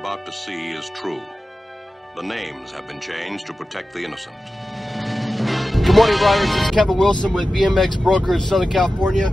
about to see is true. The names have been changed to protect the innocent. Good morning, riders. Is Kevin Wilson with BMX Brokers Southern California,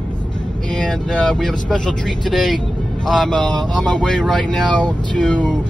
and uh, we have a special treat today. I'm uh, on my way right now to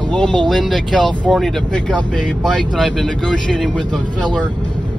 Loma Linda, California to pick up a bike that I've been negotiating with a seller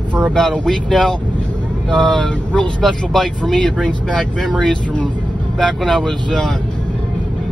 for about a week now. Uh, real special bike for me. It brings back memories from back when I was uh,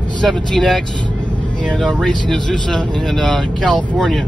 17X and uh, racing Azusa in uh, California.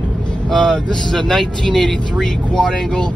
Uh, this is a 1983 Quadangle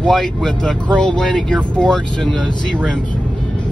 white with uh, chrome landing gear forks and uh, Z rims.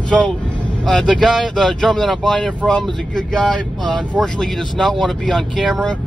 So the guy, the gentleman that I'm buying it from is a good guy. Unfortunately, he does not want to be on camera.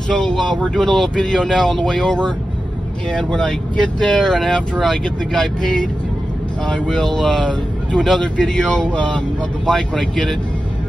So we're doing a little video now on the way over. And when I get there and after I get the guy paid, I will do another video um, of the bike when I get it.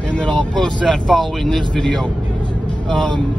And then I'll post that following this video. Um,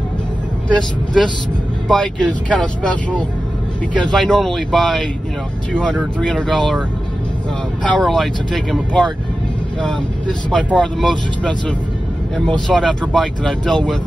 this, this bike is kind of special because I normally buy, you know, 200 $300 uh, power lights and take them apart. Um, this is by far the most expensive and most sought after bike that I've dealt with.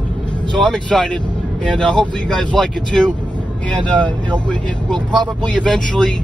So I'm excited and uh, hopefully you guys like it too. And, uh, you know, it will probably eventually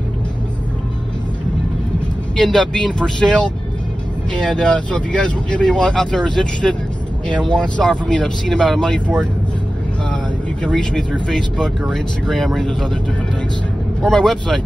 end up being for sale. And uh, so if you guys, anyone out there is interested and wants to offer me an obscene amount of money for it, uh, you can reach me through Facebook or Instagram or any of those other different things. Or my website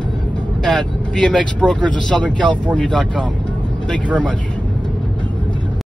at bmxbrokers of southern Thank you very much.